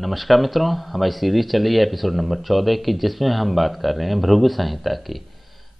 नमस्कार मित्रों, हमारी सीरीज़ चल रही है एपिसोड नंबर चौदह की, जिसमें हम बात कर रहे हैं भृगु संहिता की।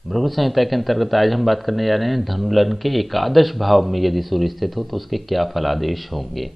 भृगु संहिता के अंतर्गत आज हम बात करने जा रहे हैं धनुलग्न के एकादश भाव में यदि सूर्य स्थित हो तो उसके क्या फलादेश होंगे?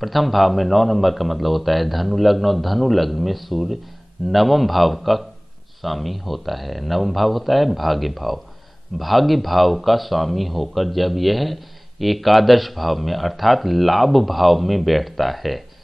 प्रथम भाव में नौ नंबर का मतलब होता है धनुलग्न और धनुलग्न में सूर्य नवम भाव का स्वामी होता है। नवम भाव होता है भाग्य भाव। भाग्य भाव का स्वामी होकर जब यह एकादश भाव में, अर्थात लाभ भाव में बैठता है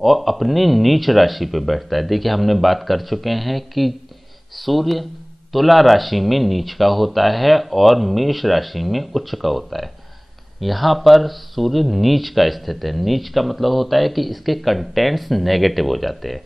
और अपनी नीच राशि पे बैठता है। देखिए, हमने बात कर चुके हैं कि सूर्य तुला राशि में नीच का होता है और मेष राशि में उच्च का होता है। यहाँ पर सूर्य नीच का स्थित है। नीच का मतलब होता है कि इसके कंटेंट्स नेगेटिव हो जाते हैं।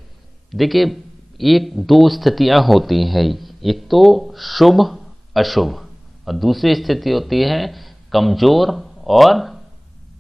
देखिए, एक दो स्थितियाँ होती हैं। एक तो शुभ, अशुभ। और दूसरी स्थिति होती है कमज़ोर और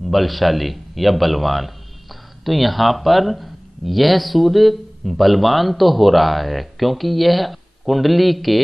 बलशाली या बलवान। तो यहाँ पर यह सूर्य बलवान तो हो रहा है, क्योंकि यह कुंडली के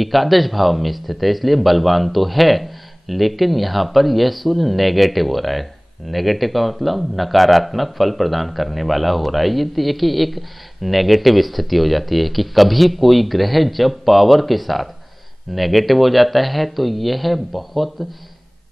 एकादश भाव में स्थित है, इसलिए बलवान तो है, लेकिन यहाँ पर यह सूर्य नेगेटिव हो रहा है। नेगेटिव का मतलब नकारात्मक फल प्रदान करने वाला हो रहा है। ये देखिए एक नेगेटिव स्थिति हो जाती है कि कभी कोई ग्रह जब पावर के साथ नेगेटिव हो जाता है तो यह बहुत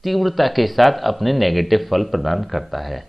तीव्रता के साथ अपने नेगेटिव फल प्रदान करता है।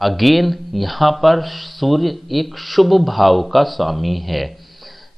अगेन, यहाँ पर सूर्य एक शुभ भाव का स्वामी है।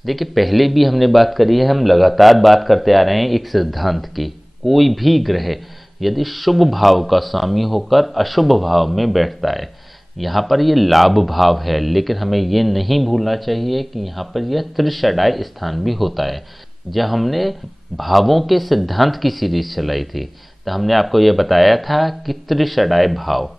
देखिए, पहले भी हमने बात करी है, हम लगातार बात करते आ रहे हैं एक सिद्धांत की। कोई भी ग्रह यदि शुभ भाव का स्वामी होकर अशुभ भाव में बैठता है, यहाँ पर ये लाभ भाव है, लेकिन हमें ये नहीं भूलना चाहिए कि यहाँ पर यह त्रिषडाय स्थान भी होता है। जब हमने भावों के सिद्धांत की सीरीज़ चलाई थी तो हमने आपको ये बताया था कि त्रिषडाय भाव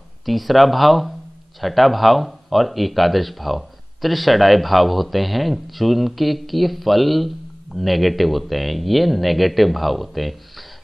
तीसरा भाव, छठा भाव और एकादश भाव। त्रिषडाय भाव होते हैं, जिनके की फल नेगेटिव होते हैं, ये नेगेटिव भाव होते हैं।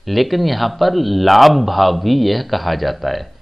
लेकिन यहाँ पर लाभ भाव भी यह कहा जाता है।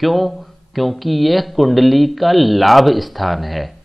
क्यों? क्योंकि यह कुंडली का लाभ स्थान है,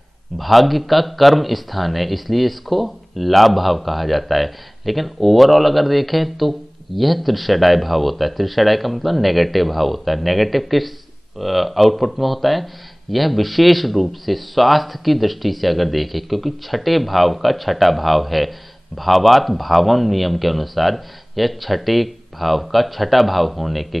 भाग्य का कर्म स्थान है, इसलिए इसको लाभ भाव कहा जाता है। लेकिन ओवरऑल अगर देखें तो यह त्रिषडाय भाव होता है। त्रिषडाय का मतलब नेगेटिव भाव होता है। नेगेटिव किस आउटपुट में होता है, यह विशेष रूप से स्वास्थ्य की दृष्टि से अगर देखें, क्योंकि छठे भाव का छठा भाव है। भावात भावन नियम के अनुसार यह छठे भाव का छठा भाव होने के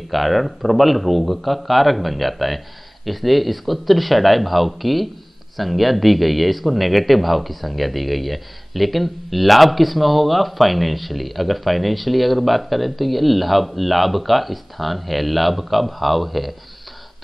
कारण प्रबल रोग का कारक बन जाता है। इसलिए इसको त्रिषडाय भाव की संज्ञा दी गई है, इसको नेगेटिव भाव की संज्ञा दी गई है। लेकिन लाभ किसमें होगा? फाइनेंशियली अगर फाइनेंशियली अगर बात करें तो यह लाभ लाभ का स्थान है, लाभ का भाव है।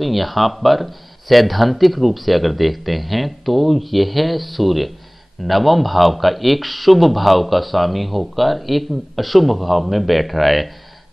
तो यहाँ पर सैद्धांतिक रूप से अगर देखते हैं तो यह सूर्य नवम भाव का, एक शुभ भाव का स्वामी होकर एक अशुभ भाव में बैठ रहा है।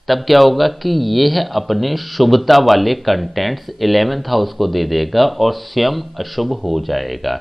तब क्या होगा कि यह अपने शुभता वाले कंटेंट्स इलेवेंथ हाउस को दे देगा और स्वयं अशुभ हो जाएगा।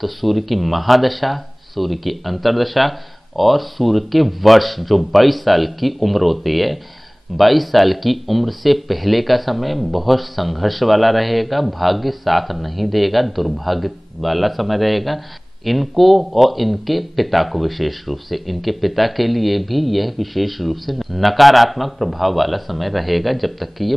तो सूर्य की महादशा, सूर्य की अंतरदशा और सूर्य के वर्ष, जो 22 साल की उम्र होती है 22 साल की उम्र से पहले का समय बहुत संघर्ष वाला रहेगा, भाग्य साथ नहीं देगा, दुर्भाग्य वाला समय रहेगा। इनको और इनके पिता को विशेष रूप से, इनके पिता के लिए भी यह विशेष रूप से नकारात्मक प्रभाव वाला समय रहेगा जब तक कि ये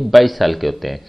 22 साल के होते हैं।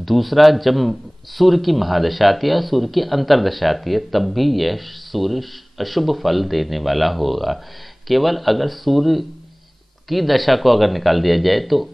दूसरा, जब सूर्य की महादशा आती है सूर्य की अंतरदशा आती है, तब भी यह सूर्य अशुभ फल देने वाला होगा। केवल अगर सूर्य की दशा को अगर निकाल दिया जाए तो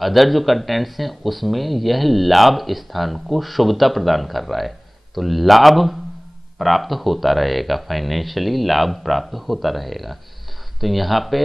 अदर जो कंटेंट्स हैं, उसमें यह लाभ स्थान को शुभता प्रदान कर रहा है। तो लाभ प्राप्त होता रहेगा फाइनेंशियली लाभ प्राप्त होता रहेगा। तो यहाँ पे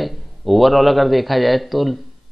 ओवरऑल अगर देखा जाए तो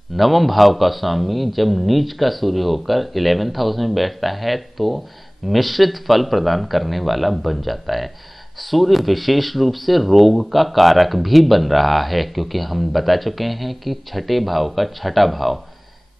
नवम भाव का स्वामी जब नीच का सूर्य होकर इलेवेंथ हाउस में बैठता है तो मिश्रित फल प्रदान करने वाला बन जाता है। सूर्य विशेष रूप से रोग का कारक भी बन रहा है, क्योंकि हम बता चुके हैं कि छठे भाव का छठा भाव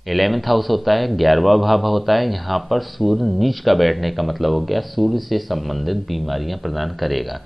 एलेवेंथ हाउस होता है, ग्यारहवा भाव होता है, यहाँ पर सूर्य नीच का बैठने का मतलब हो गया, सूर्य से संबंधित बीमारियाँ प्रदान करेगा।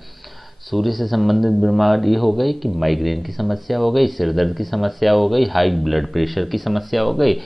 सूर्य से संबंधित बीमारी हो गई कि माइग्रेन की समस्या हो गई, सिरदर्द की समस्या हो गई हाई ब्लड प्रेशर की समस्या हो गई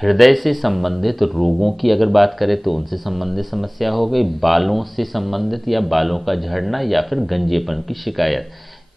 हृदय से संबंधित रोगों की अगर बात करें तो उनसे संबंधित समस्या हो गई, बालों से संबंधित या बालों का झड़ना या फिर गंजेपन की शिकायत,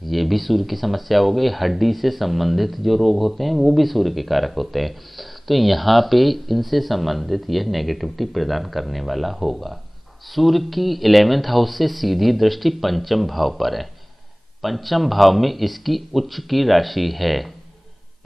ये भी सूर्य की समस्या हो गई। हड्डी से संबंधित जो रोग होते हैं, वो भी सूर्य के कारक होते हैं। तो यहाँ पे इनसे संबंधित यह नेगेटिविटी प्रदान करने वाला होगा। सूर्य की इलेवेंथ हाउस से सीधी दृष्टि पंचम भाव पर है। पंचम भाव में इसकी उच्च की राशि है।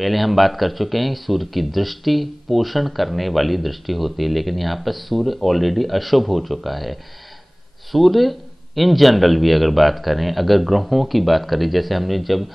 पहले हम बात कर चुके हैं सूर्य की दृष्टि, पोषण करने वाली दृष्टि होती है, लेकिन यहाँ पर सूर्य ऑलरेडी अशुभ हो चुका है। सूर्य इन जनरल भी अगर बात करें, अगर ग्रहों की बात करें, जैसे हमने जब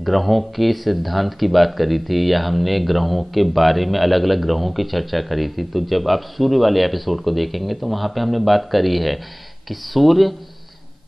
ग्रहों के सिद्धांत की बात करी थी, या हमने ग्रहों के बारे में अलग अलग ग्रहों की चर्चा करी थी तो जब आप सूर्य वाले एपिसोड को देखेंगे तो वहाँ पे हमने बात करी है कि सूर्य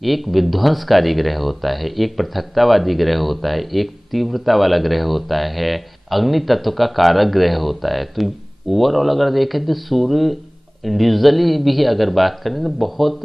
एक विध्वंसकारी ग्रह होता है, एक पृथकतावादी ग्रह होता है, एक तीव्रता वाला ग्रह होता है अग्नि तत्व का कारक ग्रह होता है। तो ओवरऑल अगर देखें तो सूर्य इंडिविजुअली भी अगर बात करें तो बहुत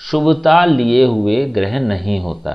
शुभता लिए हुए ग्रह नहीं होता।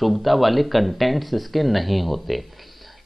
शुभता वाले कंटेंट्स इसके नहीं होते।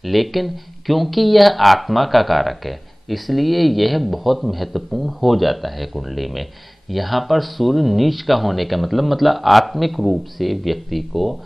लेकिन क्योंकि यह आत्मा का कारक है, इसलिए यह बहुत महत्वपूर्ण हो जाता है कुंडली में। यहाँ पर सूर्य नीच का होने का मतलब मतलब आत्मिक रूप से व्यक्ति को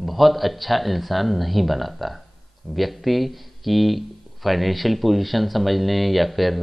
बहुत अच्छा इंसान नहीं बनाता। व्यक्ति की फाइनेंशियल पोजीशन समझ लें या फिर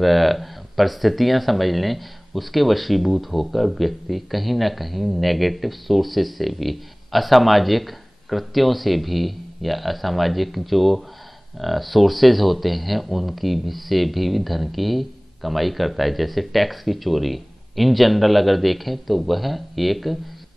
परिस्थितियाँ समझ लें, उसके वशीभूत होकर व्यक्ति कहीं ना कहीं नेगेटिव सोर्सेज से भी, असामाजिक कृत्यों से भी या असामाजिक जो सोर्सेज होते हैं, उनकी से भी धन की कमाई करता है। जैसे टैक्स की चोरी इन जनरल अगर देखें तो वह एक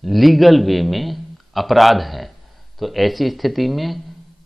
लीगल वे में अपराध है। तो ऐसी स्थिति में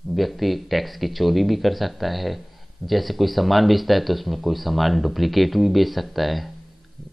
व्यक्ति टैक्स की चोरी भी कर सकता है। जैसे कोई सामान बेचता है तो उसमें कोई सामान डुप्लीकेट भी बेच सकता है।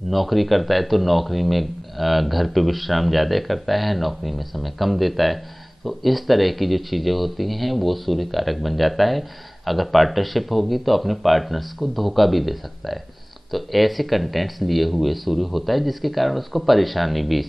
नौकरी करता है तो नौकरी में घर पे विश्राम ज़्यादा करता है, नौकरी में समय कम देता है। तो इस तरह की जो चीज़ें होती हैं, वो सूर्य कारक बन जाता है। अगर पार्टनरशिप होगी तो अपने पार्टनर्स को धोखा भी दे सकता है। तो ऐसे कंटेंट्स लिए हुए सूर्य होता है, जिसके कारण उसको परेशानी भी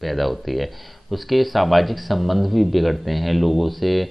पैदा होती है। उसके सामाजिक संबंध भी बिगड़ते हैं, लोगों से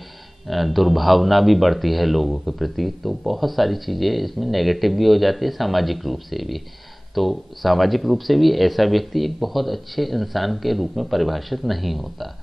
दुर्भावना भी बढ़ती है लोगों के प्रति। तो बहुत सारी चीज़ें इसमें नेगेटिव भी हो जाती है, सामाजिक रूप से भी। तो सामाजिक रूप से भी ऐसा व्यक्ति एक बहुत अच्छे इंसान के रूप में परिभाषित नहीं होता।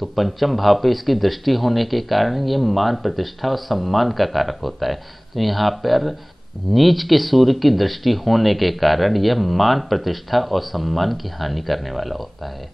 तो पंचम भाव पे इसकी दृष्टि होने के कारण ये मान प्रतिष्ठा और सम्मान का कारक होता है। तो यहाँ पर नीच के सूर्य की दृष्टि होने के कारण यह मान प्रतिष्ठा और सम्मान की हानि करने वाला होता है।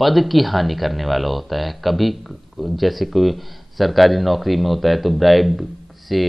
पद की हानि करने वाला होता है। कभी जैसे कोई सरकारी नौकरी में होता है तो ब्राइब से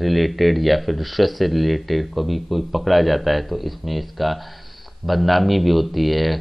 रिलेटेड या फिर रिश्वत से रिलेटेड कभी कोई पकड़ा जाता है तो इसमें इसका बदनामी भी होती है।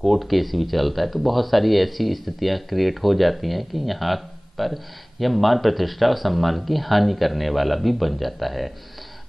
कोर्ट केस भी चलता है तो बहुत सारी ऐसी स्थितियाँ क्रिएट हो जाती हैं कि यहाँ पर यह मान प्रतिष्ठा और सम्मान की हानि करने वाला भी बन जाता है।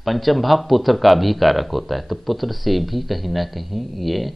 पंचम भाव पुत्र का भी कारक होता है तो पुत्र से भी कहीं ना कहीं ये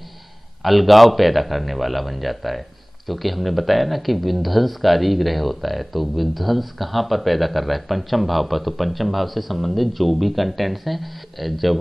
अलगाव पैदा करने वाला बन जाता है। क्योंकि हमने बताया ना कि विध्वंसकारी ग्रह होता है तो विध्वंस कहाँ पर पैदा कर रहा है? पंचम भाव पर तो पंचम भाव से संबंधित जो भी कंटेंट्स हैं, जब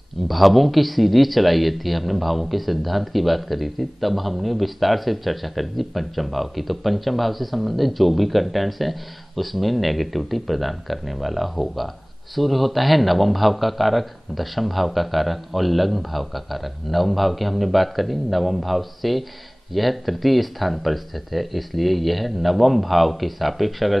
भावों की सीरीज़ चलाई थी, हमने भावों के सिद्धांत की बात करी थी, तब हमने विस्तार से चर्चा करी थी पंचम भाव की। तो पंचम भाव से संबंधित जो भी कंटेंट्स हैं, उसमें नेगेटिविटी प्रदान करने वाला होगा। सूर्य होता है नवम भाव का कारक, दशम भाव का कारक और लग्न भाव का कारक। नवम भाव की हमने बात करी, नवम भाव से यह तृतीय स्थान पर स्थित है, इसलिए यह नवम भाव के सापेक्ष अगर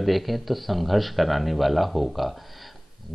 देखें तो संघर्ष कराने वाला होगा।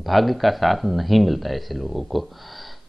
भाग्य का साथ नहीं मिलता ऐसे लोगों को।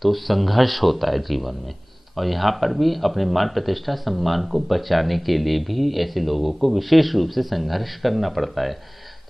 तो संघर्ष होता है जीवन में। और यहाँ पर भी अपने मान प्रतिष्ठा, सम्मान को बचाने के लिए भी ऐसे लोगों को विशेष रूप से संघर्ष करना पड़ता है।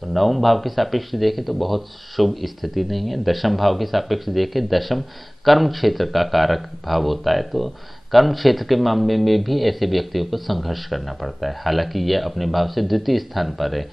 तो नवम भाव के सापेक्ष देखें तो बहुत शुभ स्थिति नहीं है। दशम भाव के सापेक्ष देखें, दशम कर्म क्षेत्र का कारक भाव होता है। तो कर्म क्षेत्र के मामले में भी ऐसे व्यक्तियों को संघर्ष करना पड़ता है। हालाँकि यह अपने भाव से द्वितीय स्थान पर है।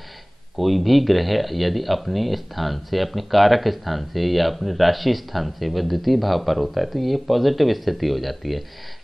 कोई भी ग्रह यदि अपने स्थान से, अपने कारक स्थान से या अपने राशि स्थान से वह द्वितीय भाव पर होता है तो ये पॉजिटिव स्थिति हो जाती है।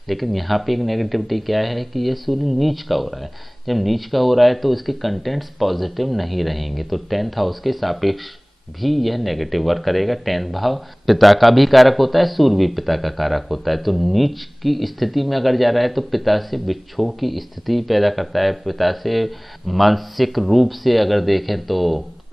लेकिन यहाँ पे एक नेगेटिविटी क्या है कि ये सूर्य नीच का हो रहा है। जब नीच का हो रहा है तो इसके कंटेंट्स पॉजिटिव नहीं रहेंगे। तो टेंथ हाउस के सापेक्ष भी यह नेगेटिव वर्क करेगा टेंथ भाव पिता का भी कारक होता है, सूर्य भी पिता का कारक होता है। तो नीच की स्थिति में अगर जा रहा है तो पिता से विक्षोभ की स्थिति पैदा करता है। पिता से मानसिक रूप से अगर देखें तो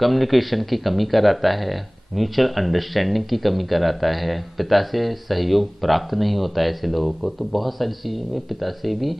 कम्युनिकेशन की कमी कराता है म्यूचुअल अंडरस्टैंडिंग की कमी कराता है। पिता से सहयोग प्राप्त नहीं होता है ऐसे लोगों को तो बहुत सारी चीज़ों में पिता से भी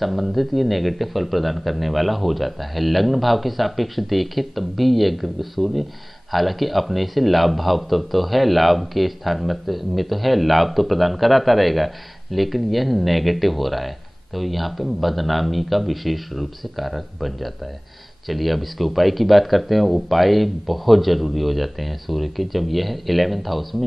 संबंधित ये नेगेटिव फल प्रदान करने वाला हो जाता है। लग्न भाव के सापेक्ष देखें, तब भी यह सूर्य हालाँकि अपने से लाभ भाव तो, तो है लाभ के स्थान में तो, तो है लाभ तो प्रदान कराता रहेगा लेकिन यह नेगेटिव हो रहा है। तो यहाँ पे बदनामी का विशेष रूप से कारक बन जाता है। चलिए अब इसके उपाय की बात करते हैं। उपाय बहुत ज़रूरी हो जाते हैं सूर्य के जब यह इलेवेंथ हाउस में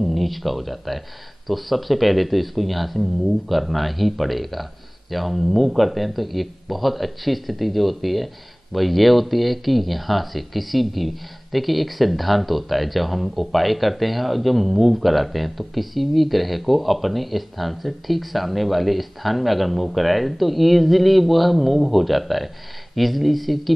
नीच का हो जाता है। तो सबसे पहले तो इसको यहाँ से मूव करना ही पड़ेगा। जब हम मूव करते हैं तो एक बहुत अच्छी स्थिति जो होती है वह ये होती है कि यहाँ से किसी भी, देखिए एक सिद्धांत होता है, जब हम उपाय करते हैं और जब मूव कराते हैं तो किसी भी ग्रह को अपने स्थान से ठीक सामने वाले स्थान में अगर मूव कराए तो ईजिली वह मूव हो जाता है। ईजिली से की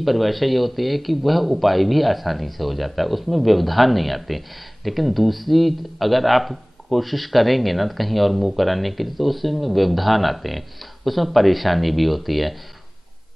परिभाषा ये होती है कि वह उपाय भी आसानी से हो जाता है, उसमें व्यवधान नहीं आते। लेकिन दूसरी, अगर आप कोशिश करेंगे ना कहीं और मूव कराने के लिए तो उसमें व्यवधान आते हैं, उसमें परेशानी भी होती है।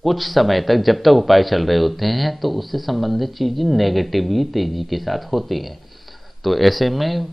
कुछ समय तक जब तक उपाय चल रहे होते हैं तो उससे संबंधित चीज़ें नेगेटिव भी तेज़ी के साथ होती हैं। तो ऐसे में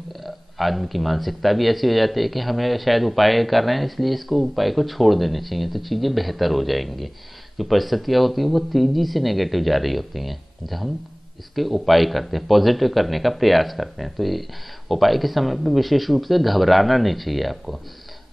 आदमी की मानसिकता भी ऐसी हो जाती है कि हमें शायद उपाय कर रहे हैं, इसलिए इसको उपाय को छोड़ देने चाहिए तो चीज़ें बेहतर हो जाएँगी। जो परिस्थितियाँ होती हैं, वो तेज़ी से नेगेटिव जा रही होती हैं, जब हम इसके उपाय करते हैं पॉजिटिव करने का प्रयास करते हैं। तो उपाय के समय पर विशेष रूप से घबराना नहीं चाहिए आपको।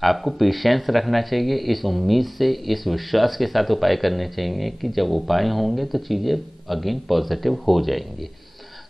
आपको पेशेंस रखना चाहिए, इस उम्मीद से, इस विश्वास के साथ उपाय करने चाहिए कि जब उपाय होंगे तो चीज़ें अगेन पॉजिटिव हो जाएँगी।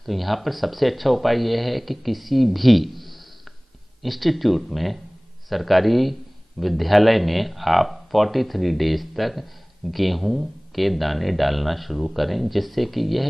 तो यहाँ पर सबसे अच्छा उपाय यह है कि किसी भी इंस्टीट्यूट में, सरकारी विद्यालय में आप 43 डेज़ तक गेहूँ के दाने डालना शुरू करें, जिससे कि यह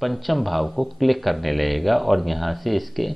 पंचम भाव को क्लिक करने लगेगा और यहाँ से इसके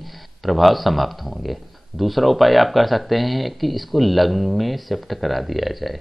प्रभाव समाप्त होंगे। दूसरा उपाय आप कर सकते हैं कि इसको लग्न में शिफ्ट करा दिया जाए।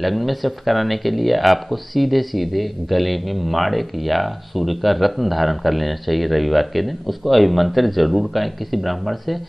लग्न में शिफ्ट कराने के लिए आपको सीधे सीधे गले में माड़क या सूर्य का रत्न धारण कर लेना चाहिए रविवार के दिन। उसको अभिमंत्रित ज़रूर करें किसी ब्राह्मण से,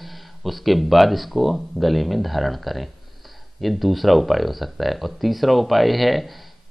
उसके बाद इसको गले में धारण करें। ये दूसरा उपाय हो सकता है। और तीसरा उपाय है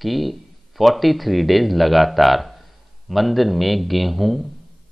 कि 43 डेज़ लगातार मंदिर में गेहूँ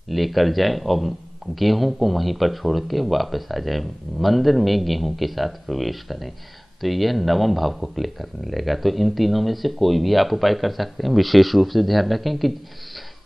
लेकर जाएँ और गेहूँ को वहीं पर छोड़ के वापस आ जाए। मंदिर में गेहूँ के साथ प्रवेश करें तो यह नवम भाव को क्लिक करने लगेगा। तो इन तीनों में से कोई भी आप उपाय कर सकते हैं। विशेष रूप से ध्यान रखें कि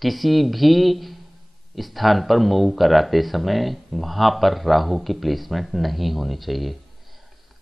किसी भी स्थान पर मूव कराते समय वहाँ पर राहु की प्लेसमेंट नहीं होनी चाहिए,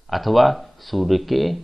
अथवा सूर्य के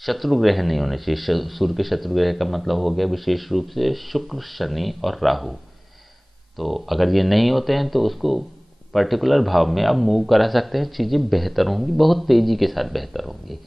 शत्रु ग्रह नहीं होने चाहिए। सूर्य के शत्रु ग्रह का मतलब हो गया विशेष रूप से शुक्र, शनि और राहु। तो अगर ये नहीं होते हैं तो उसको पर्टिकुलर भाव में आप मूव करा सकते हैं, चीज़ें बेहतर होंगी, बहुत तेज़ी के साथ बेहतर होंगी।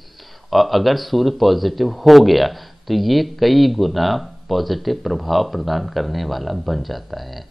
और अगर सूर्य पॉजिटिव हो गया तो ये कई गुना पॉजिटिव प्रभाव प्रदान करने वाला बन जाता है।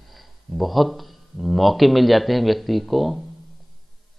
बहुत मौके मिल जाते हैं व्यक्ति को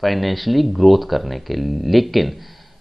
फाइनेंशियली ग्रोथ करने के लेकिन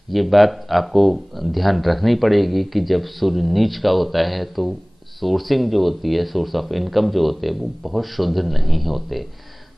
ये बात आपको ध्यान रखनी पड़ेगी कि जब सूर्य नीच का होता है तो सोर्सिंग जो होती है, सोर्स ऑफ़ इनकम जो होते हैं, वो बहुत शुद्ध नहीं होते।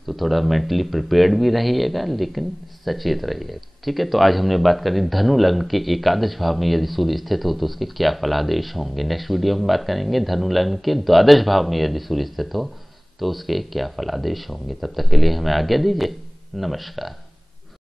तो थोड़ा मेंटली प्रिपेयर्ड भी रहिएगा, लेकिन सचेत रहिएगा। ठीक है तो आज हमने बात करी धनु लग्न के एकादश भाव में। यदि सूर्य स्थित हो तो उसके क्या फलादेश होंगे? नेक्स्ट वीडियो में बात करेंगे धनु लग्न के द्वादश भाव में। यदि सूर्य स्थित हो तो उसके क्या फलादेश होंगे? तब तक के लिए हमें आज्ञा दीजिए। नमस्कार।